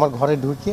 আমার ঘরে ঢুকে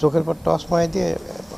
চোখের পর টস মাই দিয়ে,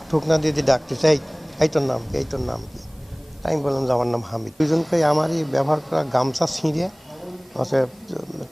ঠুকনা দিয়ে দিয়ে ডাকতে চাই, এই তোর নাম কি? এই তোর নাম কি? আমি বললাম যে, আমার নাম হামিদ। দুজনকে আমারই ব্যবহার করা গামছা ছিঁড়ে হচ্ছে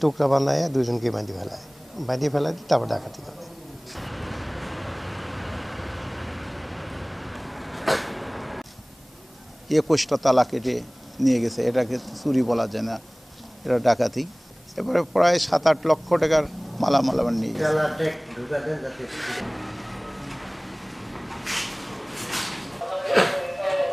টুকরা বানায় দুজনকে বাঁধি ফেলায়। বাঁধি ফেলায় তারপর ডাকাতি করে। একুশটা তালা কেটে নিয়ে গেছে। এটাকে চুরি বলা যায় না। এটা ডাকাতি। এবারে প্রায় সাত আট লক্ষ টাকার মালামাল আবার নিয়ে গেছে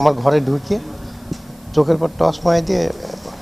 আমার ঘরে ঢুকে চোখের পর টস মাই দিয়ে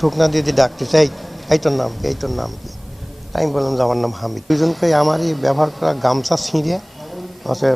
ঠুকনা দিয়ে দিয়ে ডাকতে চাই এই তোর নাম কি এই তোর নাম কি? তাই আমি বললাম যে আমার নাম হামিদ। দুজনকে আমারই ব্যবহার করা গামছা ছিঁড়ে হচ্ছে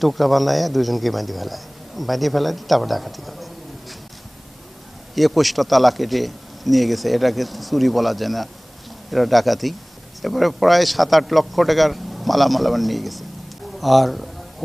টুকরা বানায় দুজনকে বাঁধি ফেলায়। বাঁধি ফেলায় দিয়ে তারপর ডাকাতি করে। একুশটা তালা কেটে নিয়ে গেছে। এটাকে চুরি বলা যায় না। এটা ডাকাতি। এবারে প্রায় সাত আট লক্ষ টাকার মালামাল আবার নিয়ে গেছে। আর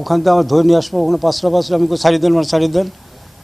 ওখান থেকে আমার ধরে নিয়ে আসব ওখানে পাঁচটা পাঁচটা আমি সারি দেন মানে সারি দেন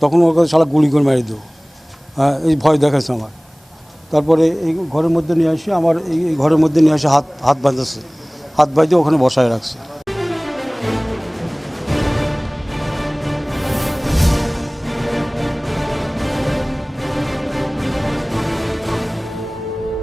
তখন ওকে সারা গুলি করে মারি দেবো। এই ভয় দেখাচ্ছে আমার। তারপরে এই ঘরের মধ্যে নিয়ে আসি, আমার এই এই ঘরের মধ্যে নিয়ে আসে হাত হাত বাঁধাচ্ছে হাত বাঁধিয়ে ওখানে বসায় রাখছে।